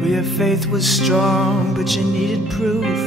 Well, your faith was strong, but you needed proof.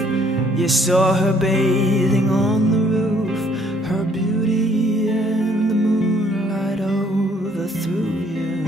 You saw her bathing on the roof, her beauty and the moonlight overthrew you.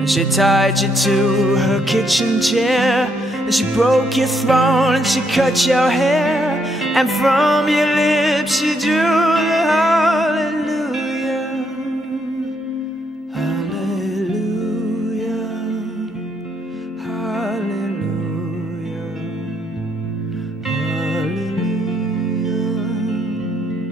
And she tied you to her kitchen chair, and she broke your throne, and she cut your hair, and from your lips she drew the hallelujah.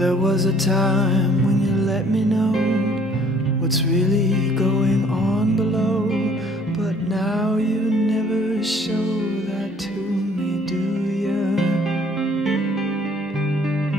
There was a time when you let me know what's really going on below, but now you never show that to me, do you?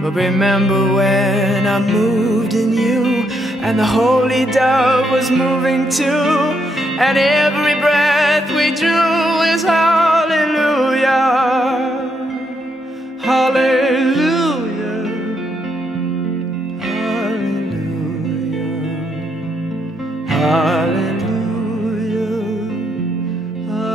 But remember when I moved in you, and the holy dove was moving too, and every breath we drew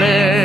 darling.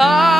Ah.